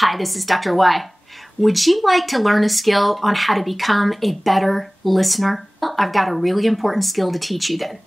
Hi, this is Dr. Y. Would you like to learn a skill on how to become a better listener? Well, I've got a really important skill to teach you then.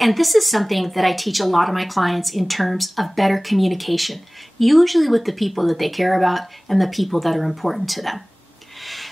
And this is something that I teach a lot of my clients in terms of better communication, usually with the people that they care about and the people that are important to them.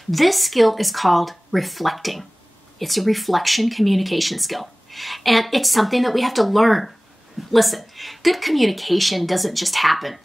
This skill is called reflecting. It's a reflection communication skill. And it's something that we have to learn. Listen, good communication doesn't just happen.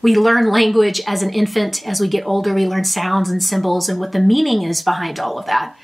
We learn language as an infant. As we get older, we learn sounds and symbols and what the meaning is behind all of that.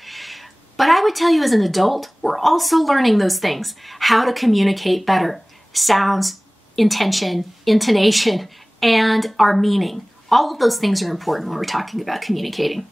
But I would tell you as an adult, we're also learning those things how to communicate better sounds, intention, intonation, and our meaning. All of those things are important when we're talking about communicating.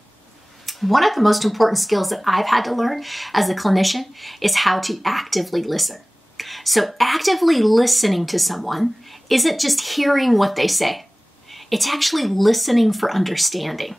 One of the most important skills that I've had to learn as a clinician is how to actively listen. So, actively listening to someone isn't just hearing what they say, it's actually listening for understanding.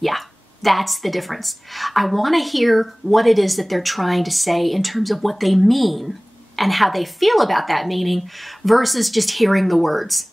Yeah, that's the difference. I want to hear what it is that they're trying to say in terms of what they mean and how they feel about that meaning versus just hearing the words.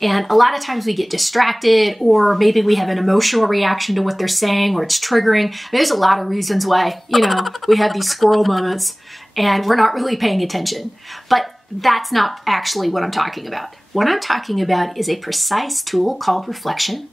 And a lot of times we get distracted, or maybe we have an emotional reaction to what they're saying, or it's triggering. There's a lot of reasons why, you know, we have these squirrel moments and we're not really paying attention. But that's not actually what I'm talking about. What I'm talking about is a precise tool called reflection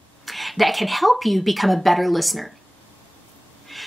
that can help you become a better listener.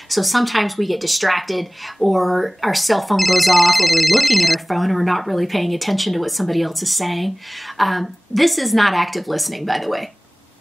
So sometimes we get distracted or our cell phone goes off or we're looking at our phone or we're not really paying attention to what somebody else is saying. Um, this is not active listening, by the way.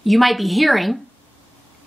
You might be hearing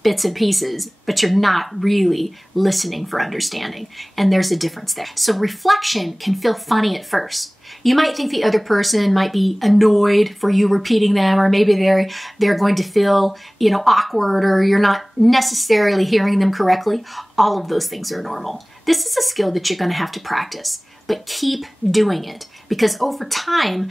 bits and pieces, but you're not really listening for understanding. And there's a difference there. So reflection can feel funny at first. You might think the other person might be annoyed for you repeating them, or maybe they're they're going to feel, you know, awkward or you're not necessarily hearing them correctly. All of those things are normal. This is a skill that you're going to have to practice, but keep doing it because over time,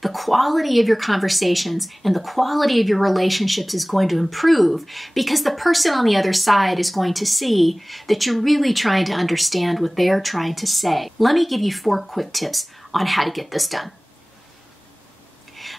the quality of your conversations and the quality of your relationships is going to improve because the person on the other side is going to see that you're really trying to understand what they're trying to say. Let me give you four quick tips on how to get this done.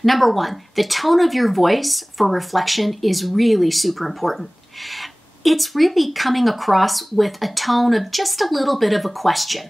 Number one, the tone of your voice for reflection is really super important. It's really coming across with a tone of just a little bit of a question,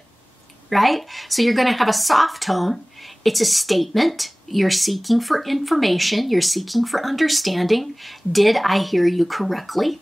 right? So you're going to have a soft tone it's a statement. You're seeking for information, you're seeking for understanding. Did I hear you correctly?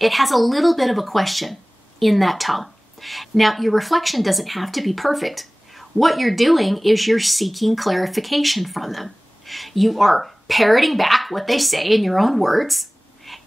It has a little bit of a question in that tone. Now, your reflection doesn't have to be perfect. What you're doing is you're seeking clarification from them. You are parroting back what they say in your own words,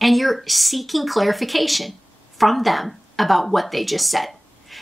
and you're seeking clarification from them about what they just said.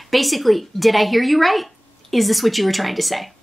Basically, did I hear you right? Is this what you were trying to say?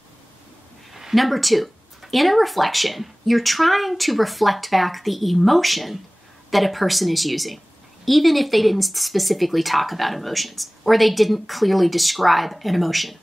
Number two, in a reflection, you're trying to reflect back the emotion that a person is using, even if they didn't specifically talk about emotions or they didn't clearly describe an emotion.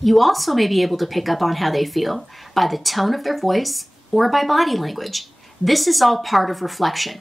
You also may be able to pick up on how they feel by the tone of their voice or by body language. This is all part of reflection.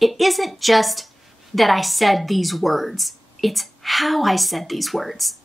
It isn't just that I said these words, it's how I said these words.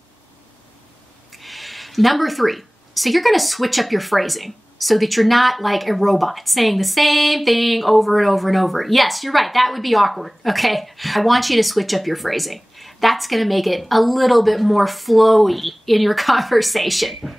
Number three, so you're going to switch up your phrasing so that you're not like a robot saying the same thing over and over and over. Yes, you're right. That would be awkward. Okay. I want you to switch up your phrasing. That's going to make it a little bit more flowy in your conversation.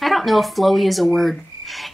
I don't know if flowy is a word.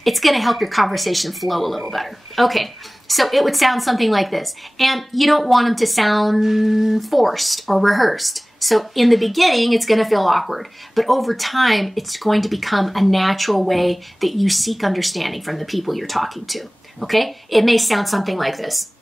It's going to help your conversation flow a little better. Okay. So it would sound something like this. And you don't want them to sound forced or rehearsed. So in the beginning, it's going to feel awkward, but over time, it's going to become a natural way that you seek understanding from the people you're talking to. Okay? It may sound something like this.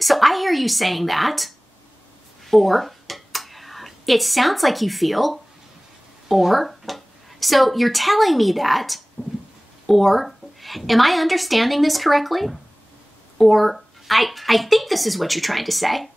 So I hear you saying that, or it sounds like you feel, or so you're telling me that, or am I understanding this correctly? Or I, I think this is what you're trying to say.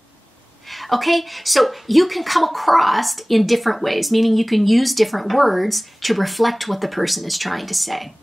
Okay, so you can come across in different ways, meaning you can use different words to reflect what the person is trying to say.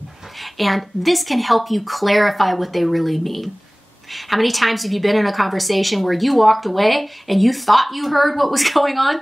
And this can help you clarify what they really mean. How many times have you been in a conversation where you walked away and you thought you heard what was going on,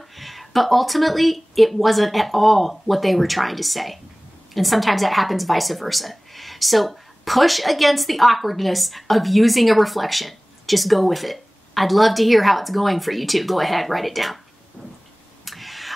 but ultimately it wasn't at all what they were trying to say? And sometimes that happens vice versa. So push against the awkwardness of using a reflection. Just go with it. I'd love to hear how it's going for you too. Go ahead, write it down.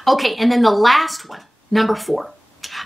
Okay, and then the last one, number four.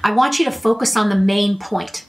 I want you to focus on the main point.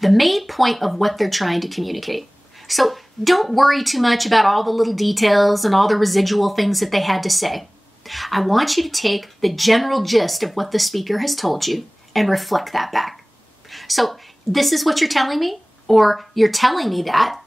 The main point of what they're trying to communicate. So don't worry too much about all the little details and all the residual things that they had to say. I want you to take the general gist of what the speaker has told you and reflect that back. So, this is what you're telling me, or you're telling me that,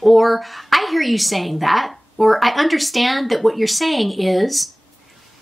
or I hear you saying that, or I understand that what you're saying is,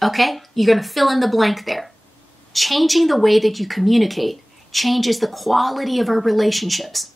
okay, you're going to fill in the blank there. Changing the way that you communicate changes the quality of our relationships.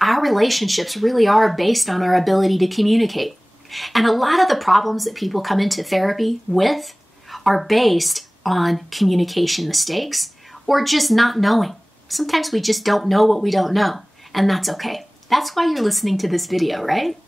Our relationships really are based on our ability to communicate. And a lot of the problems that people come into therapy with are based on communication mistakes or just not knowing. Sometimes we just don't know what we don't know, and that's okay. That's why you're listening to this video, right?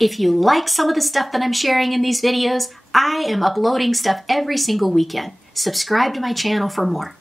If you like some of the stuff that I'm sharing in these videos, I am uploading stuff every single weekend. Subscribe to my channel for more.